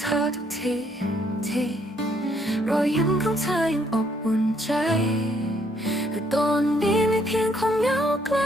เธอทุกทีที่รอยยิ้มของเธอยังอบอุ่นใจแต่ตอนนี้ไม่เพียงความเหงาไกล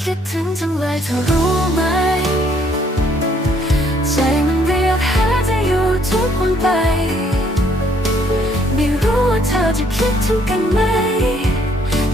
คิดถึงจังเลยเธอรู้ไหม ใจมันเรียกหาเธออยู่ทุกวันไป ไม่รู้ว่าเธอจะคิดถึงกันไหม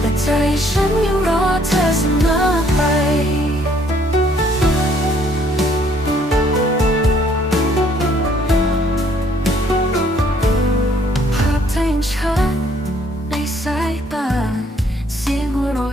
แต่ใจฉันยังรอเธอเสมอไป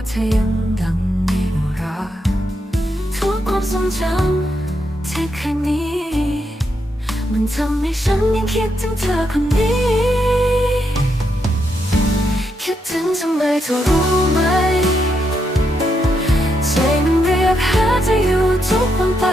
เธอยังดังในหูราทุกความทรงจำที่เคยมีมันทำให้ฉันยังคิดถึงเธอคนนี้ คิดถึงจังเลยเธอรู้ไหมใจมันเรียกหาเธออยู่ทุกวันไป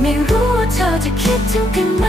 ไม่รู้ว่าเธอจะคิดถึงกันไหม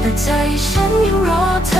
แต่ใจฉันยังรอเธอ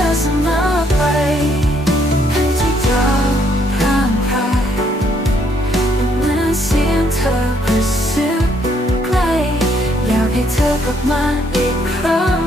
ลับมาอีกครั้ง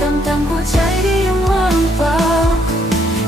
ติมต็มหัวใจที่ยังว่างเปล่า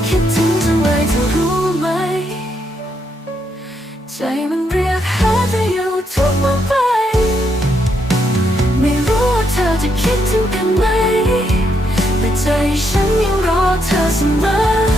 คิดถึงจังเลยเธอรู้ไหม ใจมันเรียกหาเธออยู่ทุกวันไป ไม่รู้ว่าเธอจะคิดถึงกันไหม แต่ใจฉันยังรอเธอเสมอ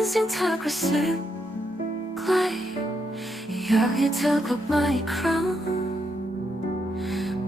เหมือนเสียงเธอกระซิบใกล้อยากให้เธอกลับมาอีกครั้ง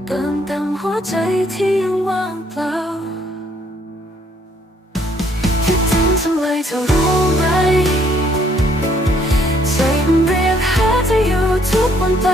เติมเต็มหัวใจที่ยังว่างเปล่าคิดถึงจังเลยเธอรู้ไหมใจมันเรียกหาเธออยู่ทุกวันไป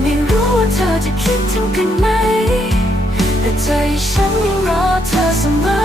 ไม่รู้ว่าเธอจะคิดถึงกันไหม แต่ใจฉันยังรอเธอเสมอ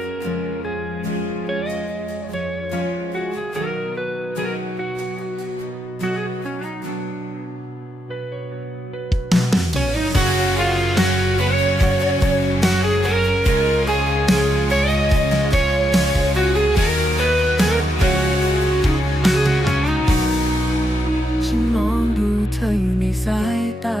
เธออยู่ในสายตา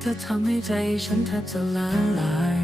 เธอทำให้ใจฉันแทบจะละลาย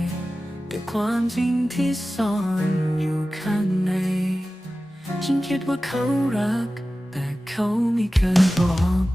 แต่ความจริงที่ซ่อนอยู่ข้างใน ฉันคิดว่าเขารัก แต่เขาไม่เคยบอก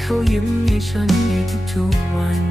เขายิ้มให้ฉันในทุกๆวัน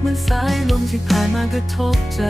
เหมือนสายลมที่ผ่านมากระทบใจ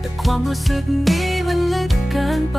แต่ความรู้สึกนี้มันลึกเกินไป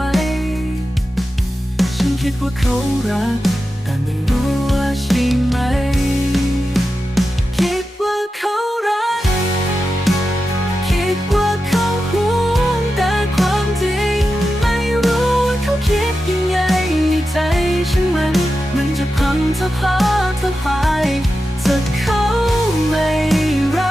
ฉันคิดว่าเขารัก แต่ไม่รู้ว่าใช่ไหม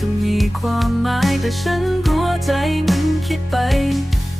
จะมีความหมายแต่ฉันรู้ว่าใจมันคิดไป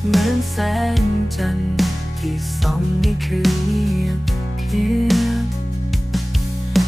เหมือนแสงจันทร์ที่ส่องในคืนเงียบเพียบ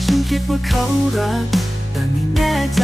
ฉันคิดว่าเขารัก แต่ไม่แน่ใจ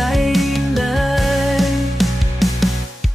เลย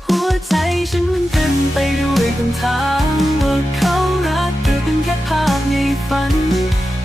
หัวใจฉันมันเต็มไปด้วยคำถามว่าเขารักหรือเป็นแค่ภาพในฝัน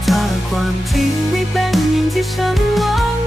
ถ้าความจริงไม่เป็นอย่างที่ฉันหวัง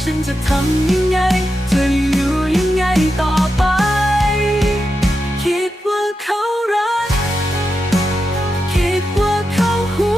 ฉันจะทำยังไง อยู่ยังไงต่อไป คิดว่าเขารคิดว่าเขาห่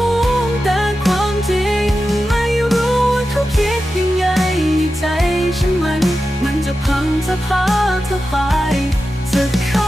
แต่ความจริง ไม่รู้ว่าคิดยังไง ใจฉันมัน มันจะพังจะพาจะไปจะ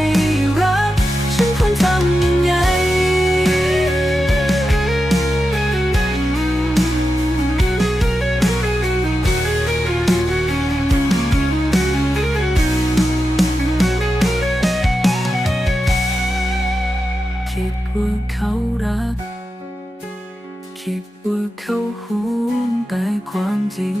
เขาห่วงแต่ความจริง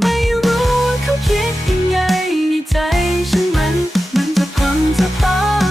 ไม่รู้ว่าเขาคิดยังไงในใจฉันมัน มันจะพังจะพัง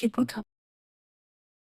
keep on coming.